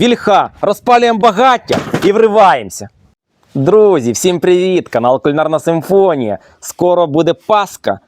вільха, розпалюємо багаття і вриваємося. Друзі, всім привіт! Канал Кулінарна Симфонія. Скоро буде Пасха,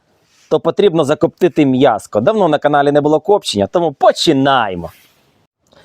то потрібно закоптити м'яско. Давно на каналі не було копчення, тому починаємо.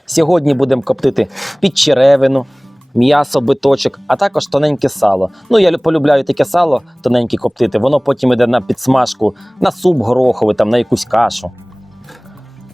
Сьогодні будемо коптити підчеревину, м'ясо, биточок, а також тоненьке сало. Ну, я полюбляю таке сало тоненьке коптити, воно потім йде на підсмажку, на суп гороховий, там, на якусь кашу.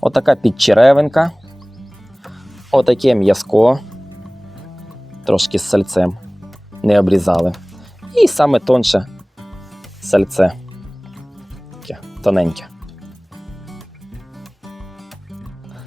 Отака підчеревинка. Отаке м'язко. Трошки з сальцем. Не обрізали. І саме тонше сальце. Таке тоненьке.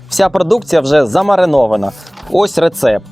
Вся продукція вже замаринована. Ось рецепт.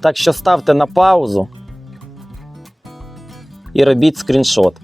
Так що ставте на паузу і робіть скріншот.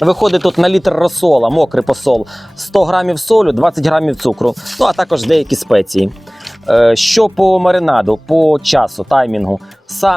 Виходить тут на літр розсола, мокрий посол, 100 грамів солю, 20 грамів цукру, ну а також деякі спеції. Е, Що по маринаду, по часу, таймінгу.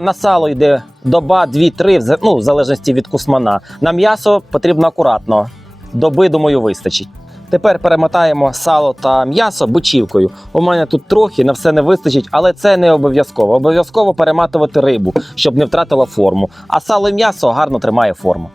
На сало йде доба, 2-3, в ну, в залежності від кусмана. На м'ясо потрібно акуратно. Доби, думаю, вистачить. Тепер перемотаємо сало та м'ясо бичівкою. У мене тут трохи, на все не вистачить, але це не обов'язково. Обов'язково перематувати рибу, щоб не втратила форму. А сало і м'ясо гарно тримає форму.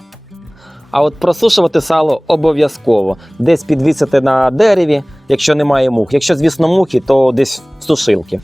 А от просушувати сало обов'язково. Десь підвісити на дереві, якщо немає мух. Якщо, звісно, мухи, то десь в сушилки.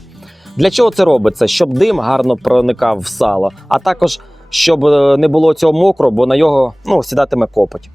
Для чого це робиться? Щоб дим гарно проникав в сало, а також щоб е, не було цього мокро, бо на його ну, сідатиме копоть.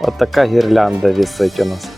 От гірлянда висить у нас.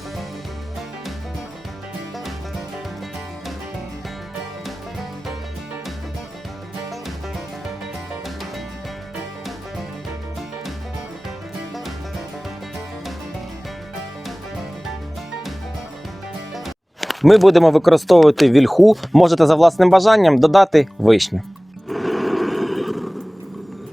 Ми будемо використовувати вільху. Можете за власним бажанням додати вишню.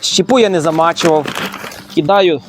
Щепу я не замачував. Кидаю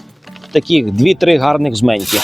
таких 2-3 гарних жменьки.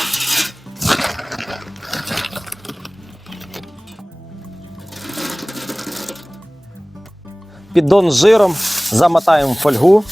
Піддон з жиром, замотаємо в фольгу.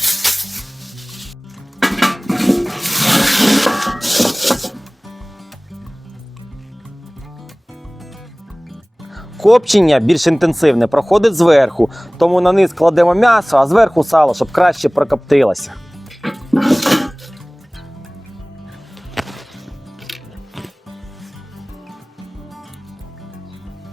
Копчення більш інтенсивне проходить зверху, тому на низ кладемо м'ясо, а зверху сало, щоб краще прокоптилося.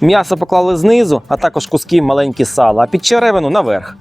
М'ясо поклали знизу, а також куски маленькі сала, а під черевину наверх.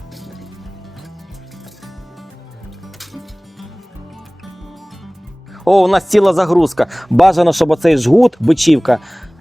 О, у нас ціла загрузка. Бажано, щоб оцей жгут, бичівка,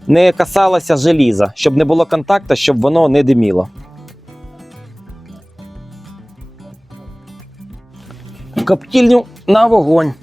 не касалася желіза, щоб не було контакту, щоб воно не диміло. Коптільню на вогонь.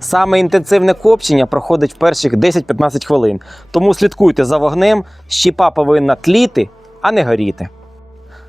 Саме інтенсивне копчення проходить в перших 10-15 хвилин. Тому слідкуйте за вогнем, щіпа повинна тліти, а не горіти.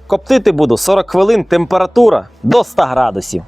Коптити буду 40 хвилин, температура до 100 градусів.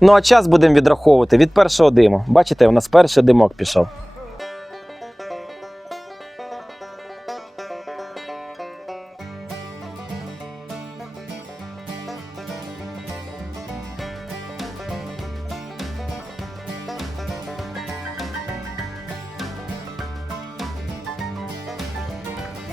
Ну а час будемо відраховувати від першого диму. Бачите, у нас перший димок пішов.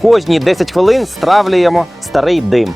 Кожні 10 хвилин стравлюємо старий дим.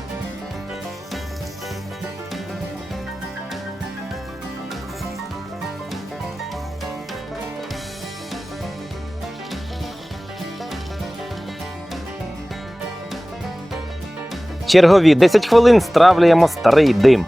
Чергові 10 хвилин стравлюємо старий дим.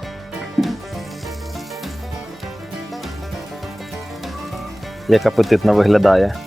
Як апетитно виглядає.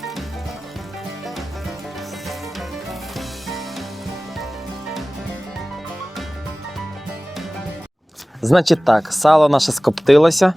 Значить так, сало наше скоптилося,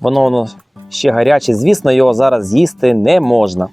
воно воно ще гаряче, Звісно, його зараз з'їсти не можна.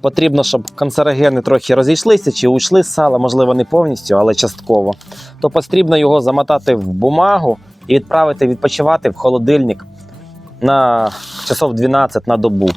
Потрібно, щоб канцерогени трохи розійшлися чи уйшли з сала, можливо, не повністю, але частково. То потрібно його замотати в бумагу і відправити відпочивати в холодильник на часов 12 на добу.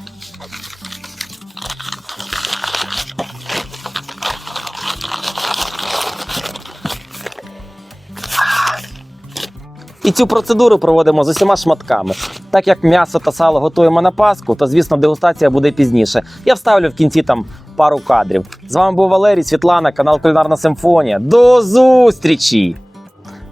І цю процедуру проводимо з усіма шматками. Так як м'ясо та сало готуємо на Пасху, то звісно дегустація буде пізніше. Я вставлю в кінці там пару кадрів. З вами був Валерій Світлана, канал Кулінарна Симфонія. До зустрічі!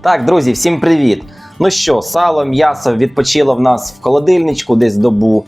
Так, друзі, всім привіт! Ну що, сало, м'ясо відпочило в нас в холодильничку десь добу.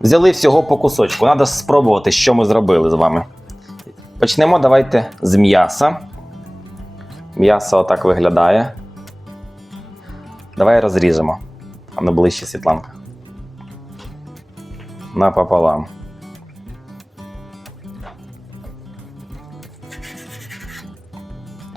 Взяли всього по кусочку. Треба спробувати, що ми зробили з вами. Почнемо давайте з м'яса. М'ясо отак виглядає. Давай розріжемо. А ну ближче Світланка. Напополам.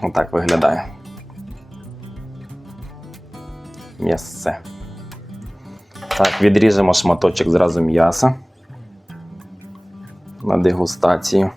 Отак виглядає. М'ясце. Так, відріжемо шматочок зразу м'яса. На дегустацію.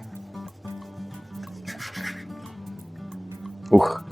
Ух.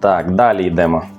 Так, далі йдемо.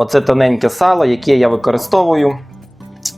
Оце тоненьке сало, яке я використовую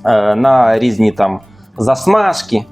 е, на різні там засмажки.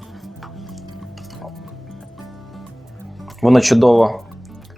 Воно чудово,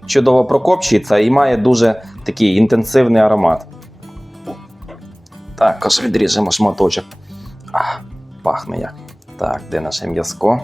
чудово прокопчується і має дуже такий інтенсивний аромат. Також відріжемо шматочок. А, пахне як. Так, де наше м'язко?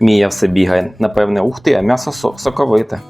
Мія все бігає. Напевне, ух ти, а м'ясо соковите.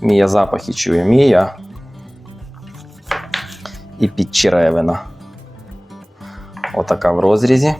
Мія запахи чує. Мія і підчеревина. Отака в розрізі.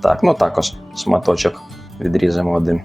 Так, ну також шматочок відріжемо один.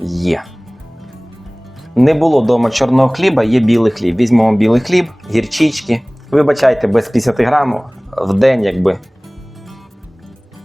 Є. Не було вдома чорного хліба, є білий хліб. Візьмемо білий хліб, гірчички. Вибачайте, без 50 грамів в день, якби.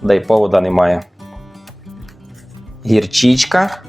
Да й повода немає. Гірчичка.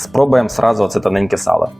Спробуємо сразу оце тоненьке сало.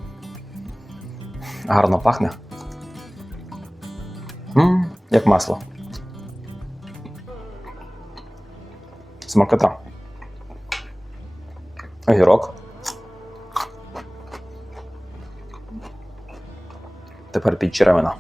Гарно пахне. м як масло. Смакота. Огірок. Тепер підчеревина.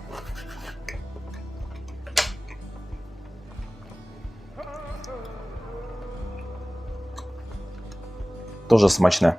Дуже смачне.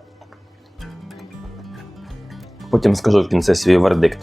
Потім скажу в кінці свій вердикт.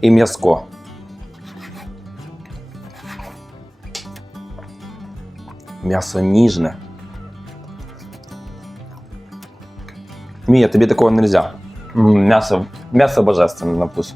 І м'язко. М'ясо ніжне. Мія, тобі такого не можна. М'ясо, м'ясо божественне на вкус.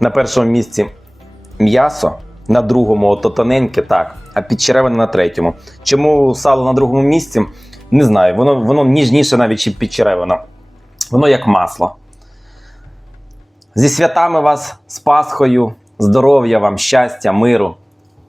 На першому місці м'ясо, на другому ото так, а підчеревина на третьому. Чому сало на другому місці? Не знаю, воно, воно ніжніше навіть, чи підчеревина. Воно як масло. Зі святами вас, з Пасхою, здоров'я вам, щастя, миру.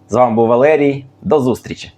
З вами був Валерій. До зустрічі!